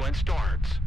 Sequence starts.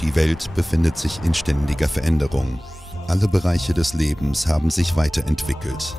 Die Welt befindet sich in ständiger Veränderung. Alle Bereiche des Lebens haben sich weiterentwickelt.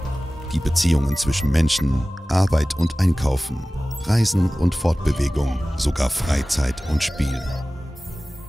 Die Beziehungen zwischen Menschen, Arbeit und Einkaufen, Reisen und Fortbewegung, sogar Freizeit und Spiel.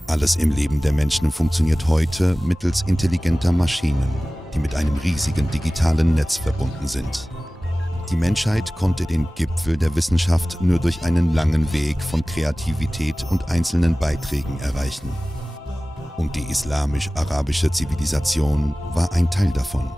Alles im Leben der Menschen funktioniert heute mittels intelligenter Maschinen, die mit einem riesigen digitalen Netz verbunden sind. Die Menschheit konnte den Gipfel der Wissenschaft nur durch einen langen Weg von Kreativität und einzelnen Beiträgen erreichen und die islamisch-arabische Zivilisation war ein Teil davon.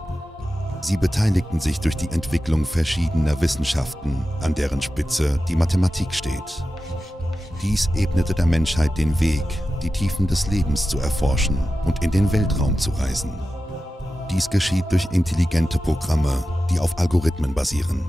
Sie beteiligten sich durch die Entwicklung verschiedener Wissenschaften, an deren Spitze die Mathematik steht. Dies ebnete der Menschheit den Weg, die Tiefen des Lebens zu erforschen und in den Weltraum zu reisen. Dies geschieht durch intelligente Programme, die auf Algorithmen basieren.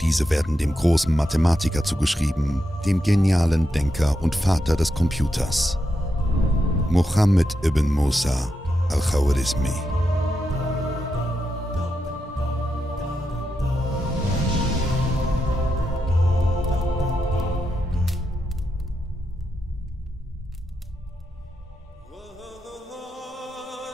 Diese werden dem großen Mathematiker zugeschrieben, dem genialen Denker und Vater des Computers. Muhammad ibn Musa al-Khawarizmi.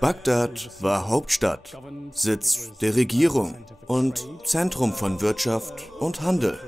Bagdad war Hauptstadt, Sitz der Regierung und Zentrum von Wirtschaft und Handel.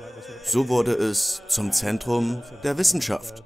So wurde es zum Zentrum der Wissenschaft.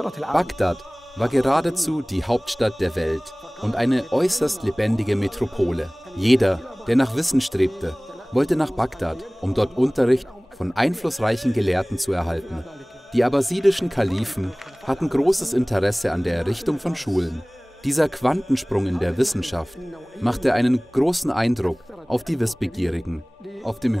Bagdad war geradezu die Hauptstadt der Welt und eine äußerst lebendige Metropole. Jeder, der nach Wissen strebte, wollte nach Bagdad, um dort Unterricht von einflussreichen Gelehrten zu erhalten. Die abbasidischen Kalifen hatten großes Interesse an der Errichtung von Schulen. Dieser Quantensprung in der Wissenschaft machte einen großen Eindruck auf die Wissbegierigen. Auf dem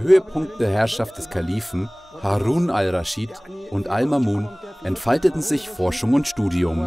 Höhepunkt der Herrschaft des Kalifen Harun al-Rashid und al-Mamun entfalteten sich Forschung und Studium.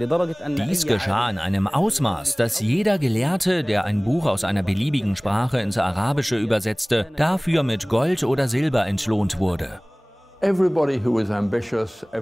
Dies geschah in einem Ausmaß, dass jeder Gelehrte, der ein Buch aus einer beliebigen Sprache ins Arabische übersetzte, dafür mit Gold oder Silber entlohnt wurde.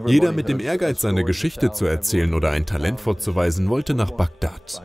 Jeder mit dem Ehrgeiz, seine Geschichte zu erzählen oder ein Talent vorzuweisen, wollte nach Bagdad.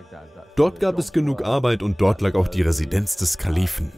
Dort gab es genug Arbeit und dort lag auch die Residenz des Kalifen.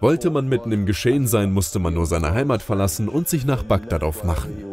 Wollte man mitten im Geschehen sein, musste man nur seine Heimat verlassen und sich nach Bagdad aufmachen.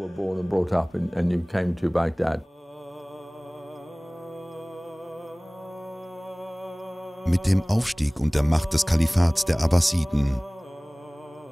Mit dem Aufstieg und der Macht des Kalifats der Abbasiden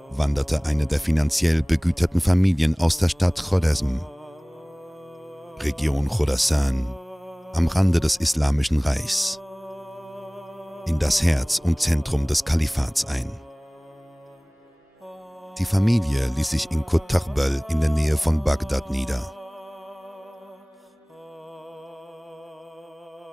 wanderte eine der finanziell begüterten Familien aus der Stadt Chodesm, Region Khorasan, am Rande des Islamischen Reichs, in das Herz und Zentrum des Kalifats ein. Die Familie ließ sich in Kutarbal in der Nähe von Bagdad nieder.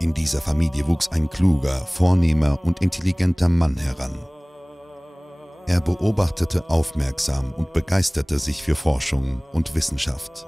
In dieser Familie wuchs ein kluger, vornehmer und intelligenter Mann heran. Er beobachtete aufmerksam und begeisterte sich für Forschung und Wissenschaft.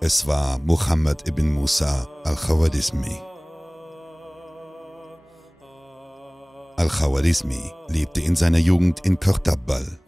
Es war Muhammad ibn Musa al-Khawarizmi. Al-Khawarizmi lebte in seiner Jugend in Kurtabbal,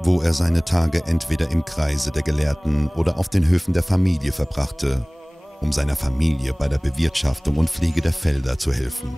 wo er seine Tage entweder im Kreise der Gelehrten oder auf den Höfen der Familie verbrachte um seiner Familie bei der Bewirtschaftung und Pflege der Felder zu helfen.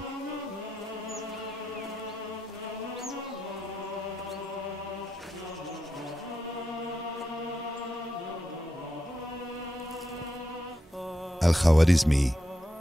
Al-Khawarizmi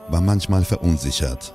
war manchmal verunsichert,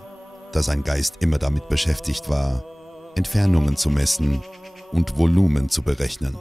da sein Geist immer damit beschäftigt war, Entfernungen zu messen und Volumen zu berechnen.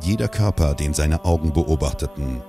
Jeder Körper, den seine Augen beobachteten,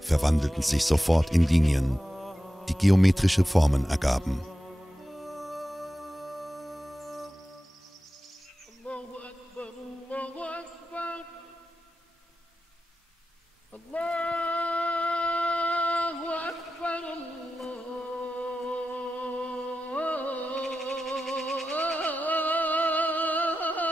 verwandelten sich sofort in Linien, die geometrische Formen ergaben.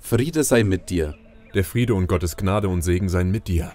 Friede sei mit dir. Der Friede und Gottes Gnade und Segen seien mit dir.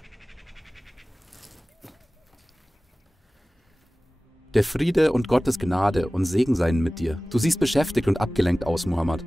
Der Friede und Gottes Gnade und Segen seien mit dir. Du siehst beschäftigt und abgelenkt aus, Muhammad.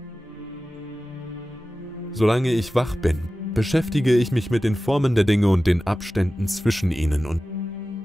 Solange ich wach bin, beschäftige ich mich mit den Formen der Dinge und den Abständen zwischen ihnen und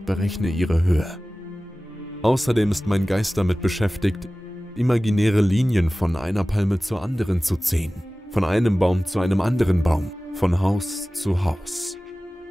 berechne ihre Höhe. Außerdem ist mein Geist damit beschäftigt, imaginäre Linien von einer Palme zur anderen zu ziehen, von einem Baum zu einem anderen Baum, von Haus zu Haus.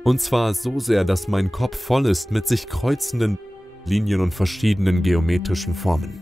Und zwar so sehr, dass mein Kopf voll ist mit sich kreuzenden Linien und verschiedenen geometrischen Formen.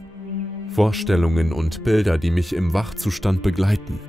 Vorstellungen und Bilder, die mich im Wachzustand begleiten,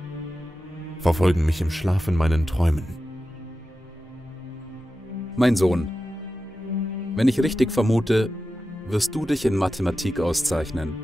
verfolgen mich im Schlaf in meinen Träumen. Mein Sohn, wenn ich richtig vermute, wirst du dich in Mathematik auszeichnen.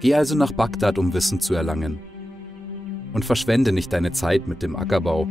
Geh also nach Bagdad, um Wissen zu erlangen. Und verschwende nicht deine Zeit mit dem Ackerbau.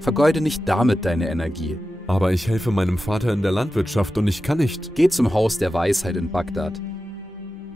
Vergeude nicht damit deine Energie. Aber ich helfe meinem Vater in der Landwirtschaft und ich kann nicht. Geh zum Haus der Weisheit in Bagdad.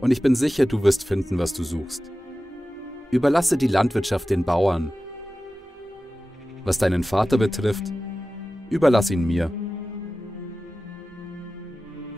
Und ich bin sicher, du wirst finden, was du suchst. Überlasse die Landwirtschaft den Bauern. Was deinen Vater betrifft, überlass ihn mir.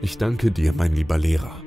Ich danke dir, mein lieber Lehrer.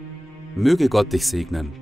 Möge Gott dich segnen.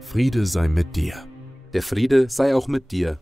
Friede sei mit dir. Der Friede sei auch mit dir.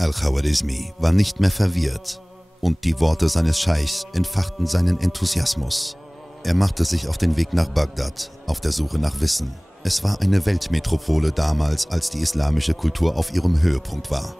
Al-Khawarizmi war nicht mehr verwirrt und die Worte seines Scheichs entfachten seinen Enthusiasmus. Er machte sich auf den Weg nach Bagdad, auf der Suche nach Wissen. Es war eine Weltmetropole damals, als die islamische Kultur auf ihrem Höhepunkt war.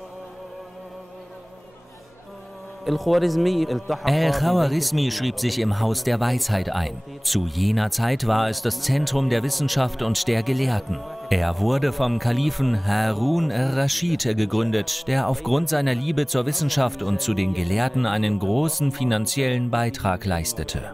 Al-Khawarizmi schrieb sich im Haus der Weisheit ein. Zu jener Zeit war es das Zentrum der Wissenschaft und der Gelehrten. Er wurde vom Kalifen Harun al-Rashid gegründet, der aufgrund seiner Liebe zur Wissenschaft und zu den Gelehrten einen großen finanziellen Beitrag leistete.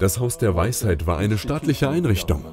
Das Haus der Weisheit war eine staatliche Einrichtung.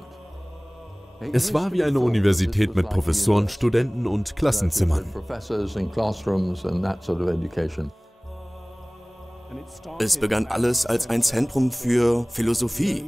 Es war wie eine Universität mit Professoren, Studenten und Klassenzimmern. Es begann alles als ein Zentrum für Philosophie,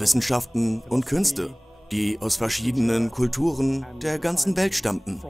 Wissenschaften und Künste, die aus verschiedenen Kulturen der ganzen Welt stammten.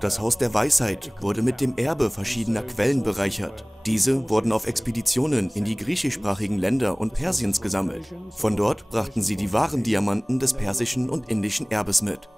Das Haus der Weisheit wurde mit dem Erbe verschiedener Quellen bereichert. Diese wurden auf Expeditionen in die griechischsprachigen Länder und Persiens gesammelt. Von dort brachten sie die wahren Diamanten des persischen und indischen Erbes mit.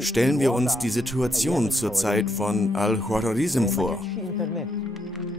Stellen wir uns die Situation zur Zeit von Al-Khwarizm vor.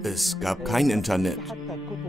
Es gab kein Internet,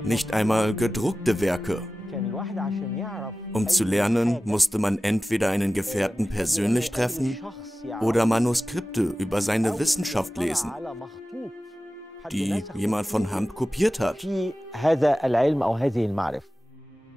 nicht einmal gedruckte Werke. Um zu lernen, musste man entweder einen Gefährten persönlich treffen oder Manuskripte über seine Wissenschaft lesen, die jemand von Hand kopiert hat.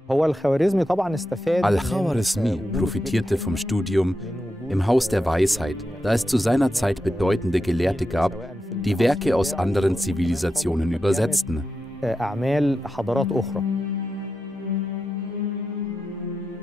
Al-Khawarizmi profitierte vom Studium im Haus der Weisheit, da es zu seiner Zeit bedeutende Gelehrte gab, die Werke aus anderen Zivilisationen übersetzten.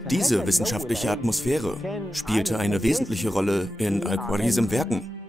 Diese wissenschaftliche Atmosphäre spielte eine wesentliche Rolle in Al-Khwarizm Werken.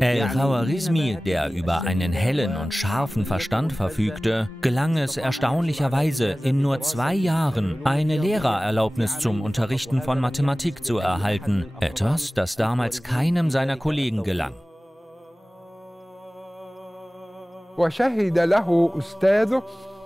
El-Khawarizmi, der über einen hellen und scharfen Verstand verfügte, gelang es erstaunlicherweise in nur zwei Jahren, eine Lehrererlaubnis zum Unterrichten von Mathematik zu erhalten, etwas, das damals keinem seiner Kollegen gelang.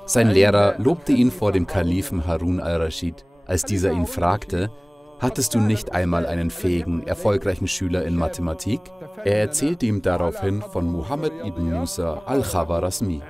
Sein Lehrer lobte ihn vor dem Kalifen Harun al-Rashid, als dieser ihn fragte, Hattest du nicht einmal einen fähigen, erfolgreichen Schüler in Mathematik? Er erzählte ihm daraufhin von Muhammad ibn Musa al-Khawarizmi.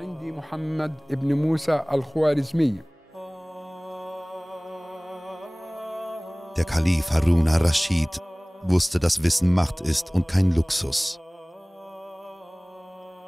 Der Kalif Harun al-Rashid wusste, dass Wissen Macht ist und kein Luxus.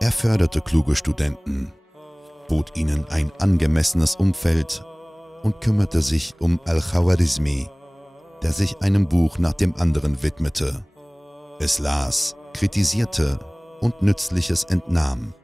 Er förderte kluge Studenten, bot ihnen ein angemessenes Umfeld und kümmerte sich um Al-Khawarizmi, der sich einem Buch nach dem anderen widmete. Es las, kritisierte und Nützliches entnahm.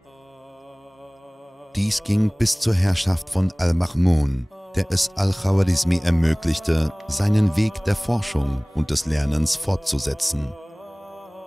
Dies ging bis zur Herrschaft von Al-Mahmun, der es Al-Khawarizmi ermöglichte, seinen Weg der Forschung und des Lernens fortzusetzen,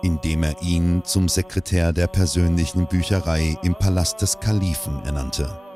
indem er ihn zum Sekretär der persönlichen Bücherei im Palast des Kalifen ernannte.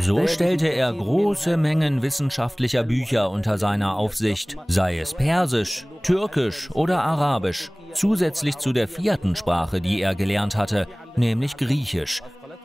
So stellte er große Mengen wissenschaftlicher Bücher unter seiner Aufsicht, sei es Persisch, Türkisch oder Arabisch, zusätzlich zu der vierten Sprache, die er gelernt hatte, nämlich Griechisch,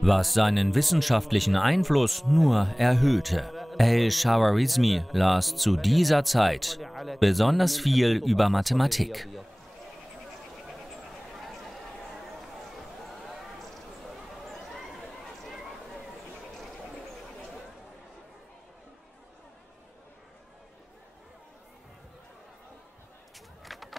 was seinen wissenschaftlichen Einfluss nur erhöhte. El-Shawarizmi las zu dieser Zeit besonders viel über Mathematik.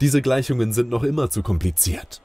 Diese Gleichungen sind noch immer zu kompliziert.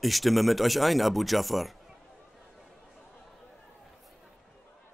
Ich stimme mit euch ein, Abu Jafar.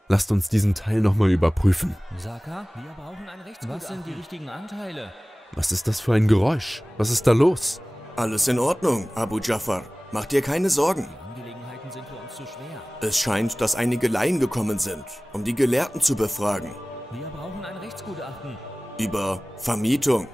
Lasst uns diesen Teil nochmal überprüfen. Saka, wir brauchen ein Rechtsgutachten. Was sind die richtigen Anteile? Was ist das für ein Geräusch? Was ist da los? Alles in Ordnung, Abu Jafar. Mach dir keine Sorgen. Die Angelegenheiten sind für uns zu schwer. Es scheint, dass einige Laien gekommen sind, um die Gelehrten zu befragen. Wir brauchen ein Rechtsgutachten. Über Vermietung?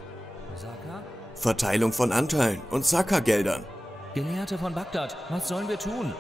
Verteilung von Anteilen und Saka-Geldern. Gelehrte von Bagdad, was sollen wir tun?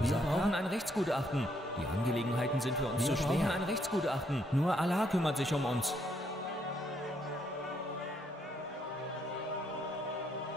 Wir brauchen ein Rechtsgutachten. Die Angelegenheiten sind für uns zu schwer. Wir brauchen ein Rechtsgutachten. Nur Allah kümmert sich um uns.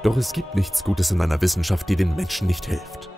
Doch es gibt nichts Gutes in einer Wissenschaft, die den Menschen nicht hilft.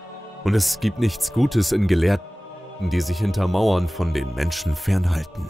Und es gibt nichts Gutes in Gelehrten, die sich hinter Mauern von den Menschen fernhalten.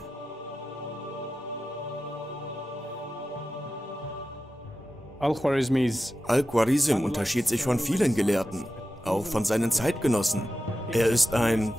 Al-Khwarizm unterschied sich von vielen Gelehrten, auch von seinen Zeitgenossen. Er ist ein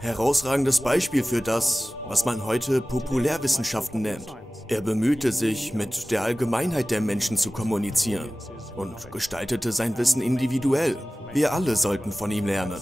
herausragendes Beispiel für das, was man heute Populärwissenschaften nennt. Er bemühte sich, mit der Allgemeinheit der Menschen zu kommunizieren und gestaltete sein Wissen individuell. Wir alle sollten von ihm lernen.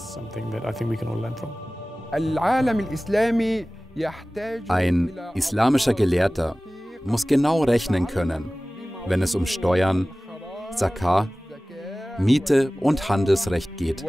Ein islamischer Gelehrter muss genau rechnen können, wenn es um Steuern, Zakah, Miete und Handelsrecht geht.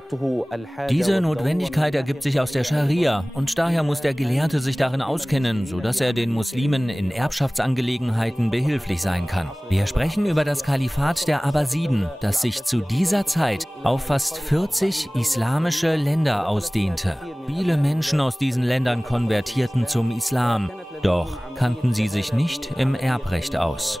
Diese Notwendigkeit ergibt sich aus der Scharia und daher muss der Gelehrte sich darin auskennen, sodass er den Muslimen in Erbschaftsangelegenheiten behilflich sein kann. Wir sprechen über das Kalifat der Abbasiden, das sich zu dieser Zeit auf fast 40 islamische Länder ausdehnte. Viele Menschen aus diesen Ländern konvertierten zum Islam, doch kannten sie sich nicht im Erbrecht aus.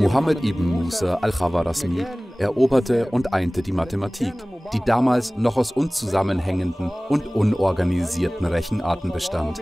Muhammad ibn Musa al-Khawarazmi eroberte und einte die Mathematik, die damals noch aus unzusammenhängenden und unorganisierten Rechenarten bestand.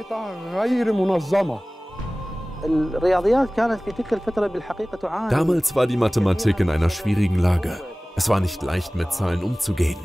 Damals war die Mathematik in einer schwierigen Lage. Es war nicht leicht, mit Zahlen umzugehen.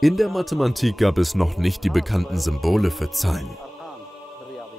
In der Mathematik gab es noch nicht die bekannten Symbole für Zahlen.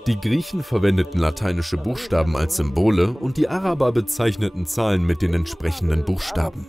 Die Griechen verwendeten lateinische Buchstaben als Symbole und die Araber bezeichneten Zahlen mit den entsprechenden Buchstaben.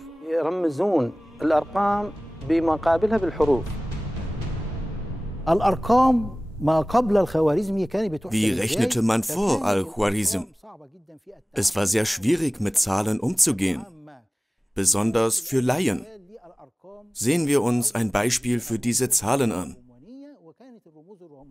Wie rechnete man vor Al-Khwarizm? Es war sehr schwierig, mit Zahlen umzugehen, besonders für Laien. Sehen wir uns ein Beispiel für diese Zahlen an.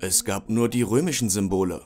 Es gab nur die römischen Symbole.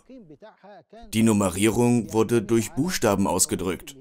Die Nummerierung wurde durch Buchstaben ausgedrückt.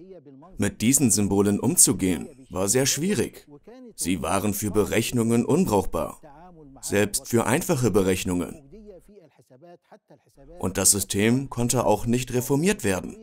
Mit diesen Symbolen umzugehen, war sehr schwierig. Sie waren für Berechnungen unbrauchbar, selbst für einfache Berechnungen. Und das System konnte auch nicht reformiert werden.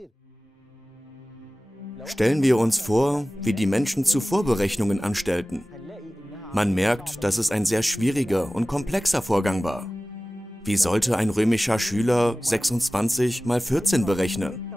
Stellen wir uns vor, wie die Menschen zuvor Berechnungen anstellten. Man merkt, dass es ein sehr schwieriger und komplexer Vorgang war. Wie sollte ein römischer Schüler 26 mal 14 berechnen?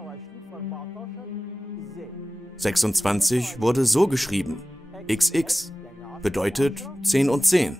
26 wurde so geschrieben. XX bedeutet 10 und 10.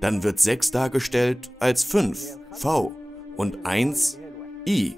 Dann wird 6 dargestellt als 5, V, und 1, I.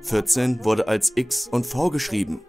14 wurde als X und V geschrieben,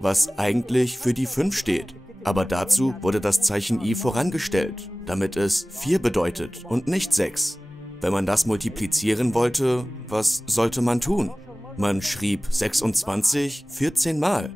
was eigentlich für die 5 steht. Aber dazu wurde das Zeichen I vorangestellt, damit es 4 bedeutet und nicht 6. Wenn man das multiplizieren wollte, was sollte man tun? Man schrieb 26 14 Mal,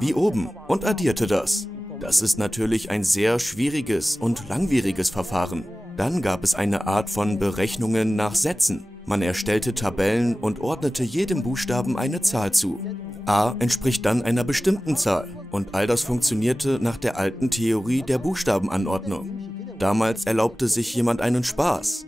wie oben, und addierte das. Das ist natürlich ein sehr schwieriges und langwieriges Verfahren. Dann gab es eine Art von Berechnungen nach Sätzen. Man erstellte Tabellen und ordnete jedem Buchstaben eine Zahl zu. A entspricht dann einer bestimmten Zahl und all das funktionierte nach der alten Theorie der Buchstabenanordnung. Damals erlaubte sich jemand einen Spaß.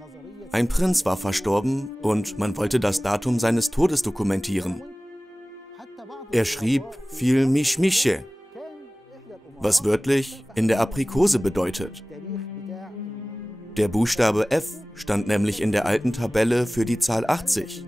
Ein Prinz war verstorben und man wollte das Datum seines Todes dokumentieren. Er schrieb viel Mischmische, was wörtlich in der Aprikose bedeutet. Der Buchstabe F stand nämlich in der alten Tabelle für die Zahl 80,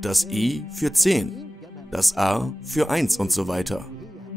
das I für 10, das A für 1 und so weiter.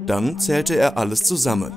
Dann zählte er alles zusammen.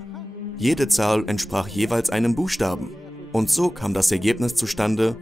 Jede Zahl entsprach jeweils einem Buchstaben. Und so kam das Ergebnis zustande,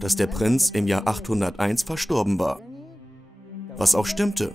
dass der Prinz im Jahr 801 verstorben war. Was auch stimmte,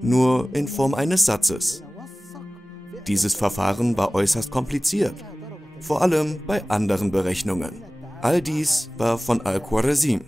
nur in Form eines Satzes. Dieses Verfahren war äußerst kompliziert, vor allem bei anderen Berechnungen. All dies war von Al-Khwarizm.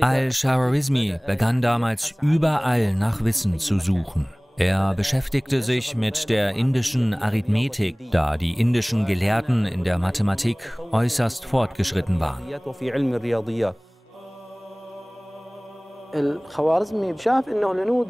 Al-Shawarizmi begann damals überall nach Wissen zu suchen. Er beschäftigte sich mit der indischen Arithmetik, da die indischen Gelehrten in der Mathematik äußerst fortgeschritten waren.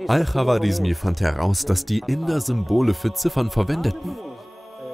Al-Khawarizmi fand heraus, dass die Inder Symbole für Ziffern verwendeten.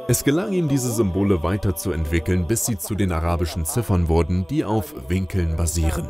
Es gelang ihm, diese Symbole weiterzuentwickeln, bis sie zu den arabischen Ziffern wurden, die auf Winkeln basieren.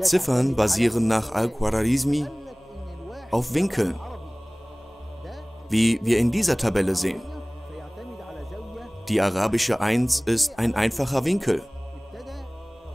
Ziffern basieren nach Al-Khwarizmi auf Winkeln, wie wir in dieser Tabelle sehen. Die arabische 1 ist ein einfacher Winkel.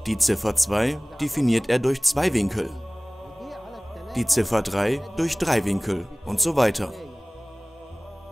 Die Ziffer 2 definiert er durch zwei Winkel. Die Ziffer 3 durch drei Winkel und so weiter.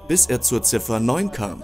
Bis er zur Ziffer 9 kam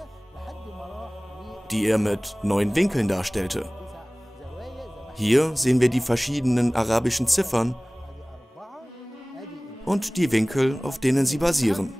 die er mit neun Winkeln darstellte. Hier sehen wir die verschiedenen arabischen Ziffern und die Winkel, auf denen sie basieren.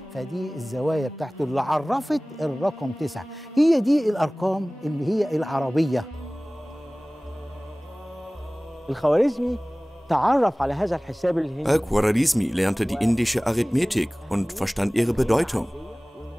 Al-Khwarizmi lernte die indische Arithmetik und verstand ihre Bedeutung.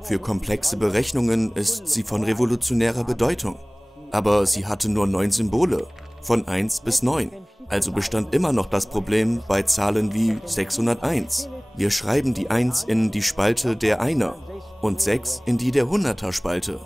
Für komplexe Berechnungen ist sie von revolutionärer Bedeutung. Aber sie hatte nur neun Symbole, von 1 bis 9. Also bestand immer noch das Problem bei Zahlen wie 601. Wir schreiben die 1 in die Spalte der Einer und 6 in die der Hunderter Spalte.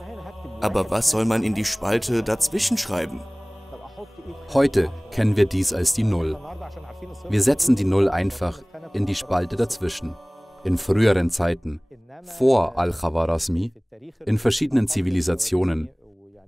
Aber was soll man in die Spalte dazwischen schreiben? Heute kennen wir dies als die Null. Wir setzen die Null einfach in die Spalte dazwischen. In früheren Zeiten vor Al-Khawarazmi, in verschiedenen Zivilisationen,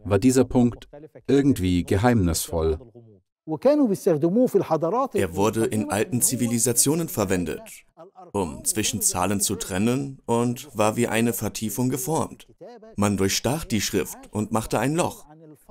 war dieser Punkt irgendwie geheimnisvoll. Er wurde in alten Zivilisationen verwendet, um zwischen Zahlen zu trennen und war wie eine Vertiefung geformt. Man durchstach die Schrift und machte ein Loch.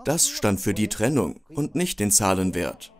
Das stand für die Trennung und nicht den Zahlenwert.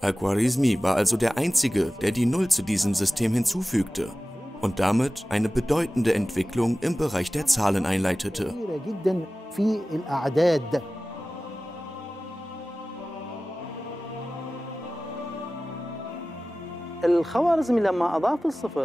Al-Khwarizmi war also der Einzige, der die Null zu diesem System hinzufügte und damit eine bedeutende Entwicklung im Bereich der Zahlen einleitete.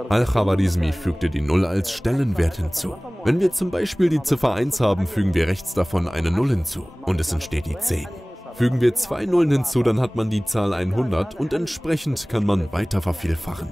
Al-Khawarizmi fügte die Null als Stellenwert hinzu. Wenn wir zum Beispiel die Ziffer 1 haben, fügen wir rechts davon eine Null hinzu und es entsteht die 10. Fügen wir zwei Nullen hinzu, dann hat man die Zahl 100 und entsprechend kann man weiter vervielfachen.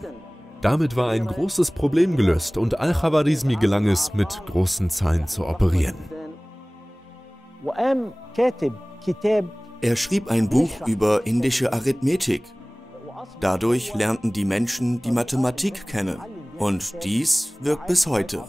Damit war ein großes Problem gelöst und Al-Khawarizmi gelang es, mit großen Zahlen zu operieren. Er schrieb ein Buch über indische Arithmetik. Dadurch lernten die Menschen die Mathematik kennen und dies wirkt bis heute.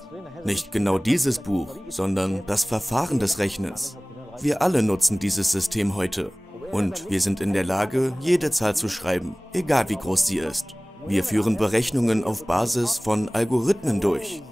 Nicht genau dieses Buch, sondern das Verfahren des Rechnens. Wir alle nutzen dieses System heute. Und wir sind in der Lage, jede Zahl zu schreiben, egal wie groß sie ist. Wir führen Berechnungen auf Basis von Algorithmen durch.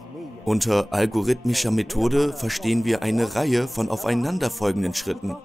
Unter algorithmischer Methode verstehen wir eine Reihe von aufeinanderfolgenden Schritten,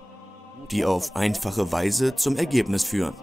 die auf einfache Weise zum Ergebnis führen.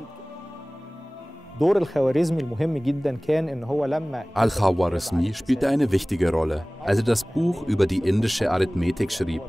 Al-Khawarizmi spielte eine wichtige Rolle, als er das Buch über die indische Arithmetik schrieb.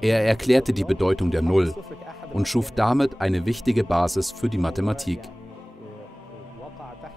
Er erklärte die Bedeutung der Null und schuf damit eine wichtige Basis für die Mathematik.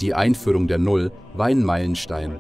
Die Einführung der Null war ein Meilenstein.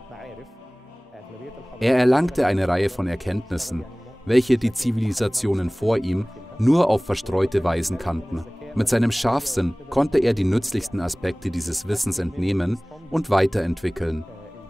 Er erlangte eine Reihe von Erkenntnissen, welche die Zivilisationen vor ihm nur auf verstreute Weisen kannten. Mit seinem Scharfsinn konnte er die nützlichsten Aspekte dieses Wissens entnehmen und weiterentwickeln.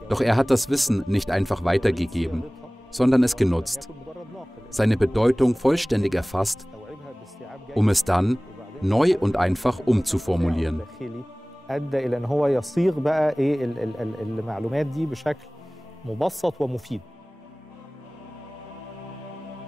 Doch er hat das Wissen nicht einfach weitergegeben, sondern es genutzt, seine Bedeutung vollständig erfasst, um es dann neu und einfach umzuformulieren.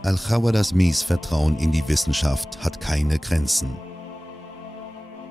Al-Khawarazmis Vertrauen in die Wissenschaft hat keine Grenzen.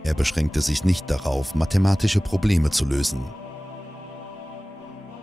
Er beschränkte sich nicht darauf, mathematische Probleme zu lösen.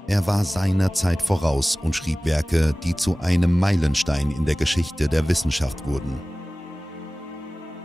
Er war seiner Zeit voraus und schrieb Werke, die zu einem Meilenstein in der Geschichte der Wissenschaft wurden.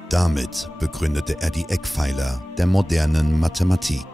Damit begründete er die Eckpfeiler der modernen Mathematik.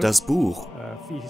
Das Buch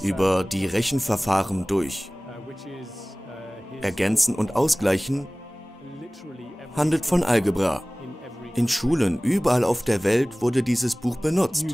über die Rechenverfahren durch Ergänzen und Ausgleichen handelt von Algebra. In Schulen überall auf der Welt wurde dieses Buch benutzt.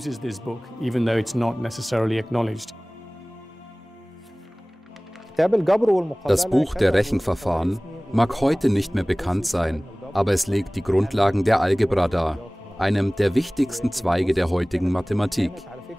Das Buch der Rechenverfahren mag heute nicht mehr bekannt sein, aber es legt die Grundlagen der Algebra dar, einem der wichtigsten Zweige der heutigen Mathematik.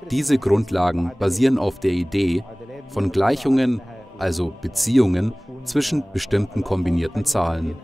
Diese Grundlagen basieren auf der Idee von Gleichungen, also Beziehungen zwischen bestimmten kombinierten Zahlen.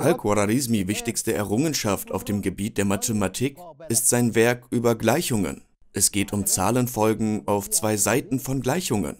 Al-Khwarizmi wichtigste Errungenschaft auf dem Gebiet der Mathematik ist sein Werk über Gleichungen. Es geht um Zahlenfolgen auf zwei Seiten von Gleichungen,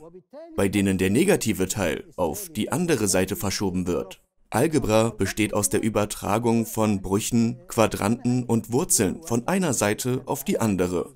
bei denen der negative Teil auf die andere Seite verschoben wird. Algebra besteht aus der Übertragung von Brüchen, Quadranten und Wurzeln von einer Seite auf die andere,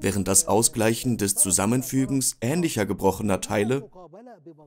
während das Ausgleichen des Zusammenfügens ähnlicher gebrochener Teile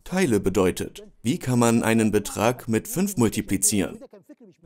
Teile bedeutet. Wie kann man einen Betrag mit 5 multiplizieren,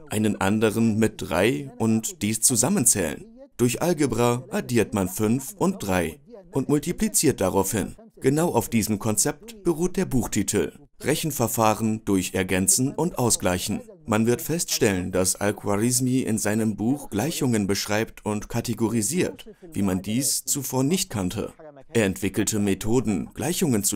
einen anderen mit 3 und dies zusammenzählen? Durch Algebra addiert man 5 und 3 und multipliziert daraufhin. Genau auf diesem Konzept beruht der Buchtitel. Rechenverfahren durch Ergänzen und Ausgleichen. Man wird feststellen, dass Al-Khwarizmi in seinem Buch Gleichungen beschreibt und kategorisiert, wie man dies zuvor nicht kannte. Er entwickelte Methoden, Gleichungen zu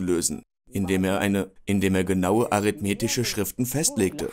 lösen, indem er, eine, indem er genaue arithmetische Schriften festlegte.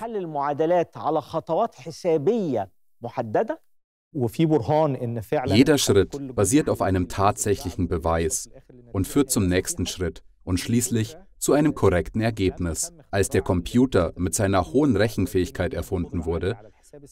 Jeder Schritt basiert auf einem tatsächlichen Beweis und führt zum nächsten Schritt und schließlich zu einem korrekten Ergebnis. Als der Computer mit seiner hohen Rechenfähigkeit erfunden wurde,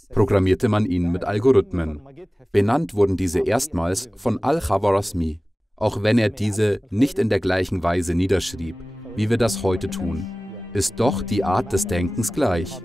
programmierte man ihn mit Algorithmen. Benannt wurden diese erstmals von Al-Khawarazmi, auch wenn er diese nicht in der gleichen Weise niederschrieb, wie wir das heute tun, ist doch die Art des Denkens gleich.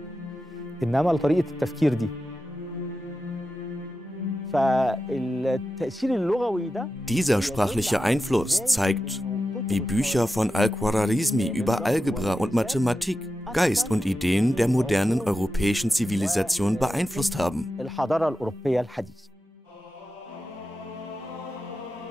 Dieser sprachliche Einfluss zeigt, wie Bücher von Al-Khwarizmi über Algebra und Mathematik Geist und Ideen der modernen europäischen Zivilisation beeinflusst haben.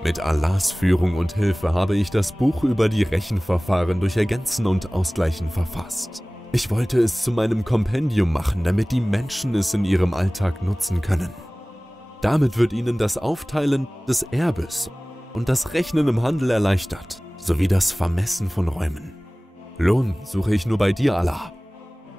Mit Allahs Führung und Hilfe habe ich das Buch über die Rechenverfahren durch Ergänzen und Ausgleichen verfasst. Ich wollte es zu meinem Kompendium machen, damit die Menschen es in ihrem Alltag nutzen können. Damit wird ihnen das Aufteilen des Erbes und das Rechnen im Handel erleichtert, sowie das Vermessen von Räumen. Lohn suche ich nur bei dir, Allah.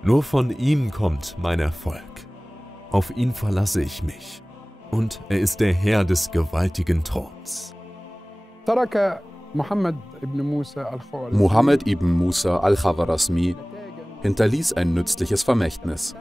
Nur von ihm kommt mein Erfolg. Auf ihn verlasse ich mich. Und er ist der Herr des gewaltigen Throns. Muhammad ibn Musa al-Khawarasmi hinterließ ein nützliches Vermächtnis.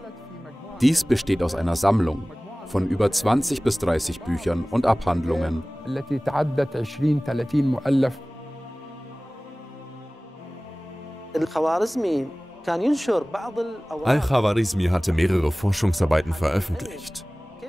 Dies besteht aus einer Sammlung, von über 20 bis 30 Büchern und Abhandlungen. Al-Khawarizmi hatte mehrere Forschungsarbeiten veröffentlicht.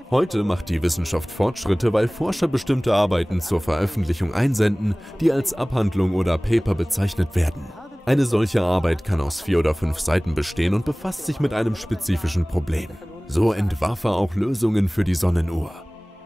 Heute macht die Wissenschaft Fortschritte, weil Forscher bestimmte Arbeiten zur Veröffentlichung einsenden, die als Abhandlung oder Paper bezeichnet werden. Eine solche Arbeit kann aus vier oder fünf Seiten bestehen und befasst sich mit einem spezifischen Problem. So entwarf er auch Lösungen für die Sonnenuhr.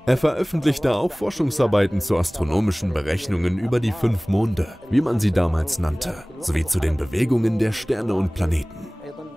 Er veröffentlichte auch Forschungsarbeiten zu astronomischen Berechnungen über die fünf Monde, wie man sie damals nannte, sowie zu den Bewegungen der Sterne und Planeten.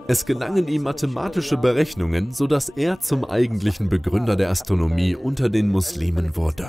Es gelangen ihm mathematische Berechnungen, sodass er zum eigentlichen Begründer der Astronomie unter den Muslimen wurde.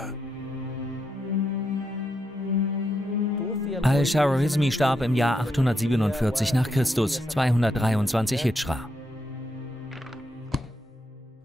Al-Shawarizmi starb im Jahr 847 nach Christus, 223 Hijra.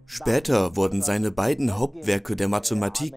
Später wurden seine beiden Hauptwerke der Mathematik,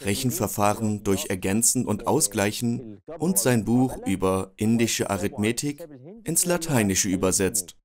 Rechenverfahren durch Ergänzen und Ausgleichen und sein Buch über indische Arithmetik ins Lateinische übersetzt.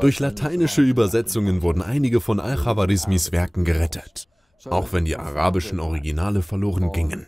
Durch lateinische Übersetzungen wurden einige von Al-Khawarizmis Werken gerettet, auch wenn die arabischen Originale verloren gingen.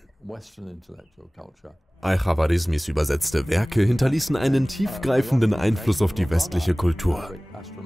Al-Khawarizmis übersetzte Werke hinterließen einen tiefgreifenden Einfluss auf die westliche Kultur.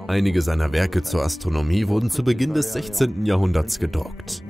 Einige seiner Werke zur Astronomie wurden zu Beginn des 16. Jahrhunderts gedruckt.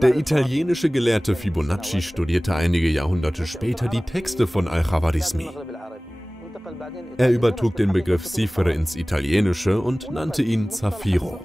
Der italienische Gelehrte Fibonacci studierte einige Jahrhunderte später die Texte von Al-Khawarizmi. Er übertrug den Begriff Cifre ins Italienische und nannte ihn Zafiro.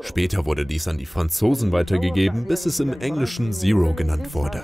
Später wurde dies an die Franzosen weitergegeben, bis es im Englischen Zero genannt wurde.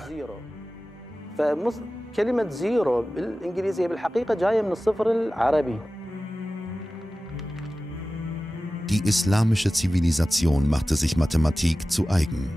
Die islamische Zivilisation machte sich Mathematik zu eigen.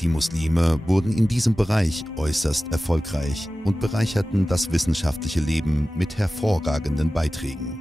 Die Muslime wurden in diesem Bereich äußerst erfolgreich und bereicherten das wissenschaftliche Leben mit hervorragenden Beiträgen.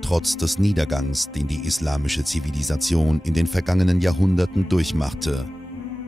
Trotz des Niedergangs, den die islamische Zivilisation in den vergangenen Jahrhunderten durchmachte,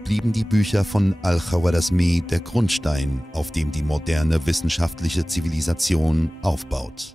blieben die Bücher von Al-Khawarizmi der Grundstein, auf dem die moderne wissenschaftliche Zivilisation aufbaut.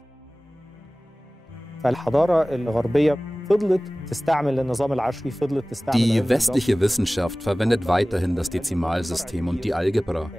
Die westliche Wissenschaft verwendet weiterhin das Dezimalsystem und die Algebra.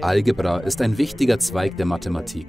Algebra ist ein wichtiger Zweig der Mathematik,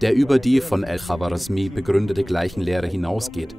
der über die von al-Khawarizmi begründete Gleichenlehre hinausgeht.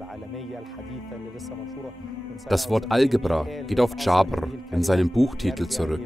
Das Wort Algebra geht auf Jabr in seinem Buchtitel zurück.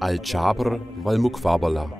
Al-Jabr wal Muqwabala.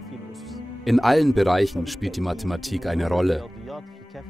In allen Bereichen spielt die Mathematik eine Rolle,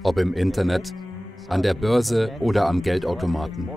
ob im Internet, an der Börse oder am Geldautomaten.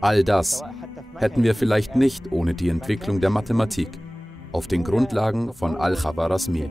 All das hätten wir vielleicht nicht ohne die Entwicklung der Mathematik auf den Grundlagen von Al-Khawarazmi.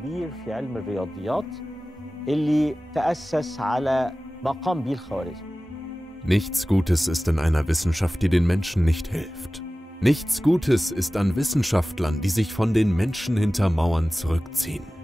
Nichts Gutes ist in einer Wissenschaft, die den Menschen nicht hilft. Nichts Gutes ist an Wissenschaftlern, die sich von den Menschen hinter Mauern zurückziehen.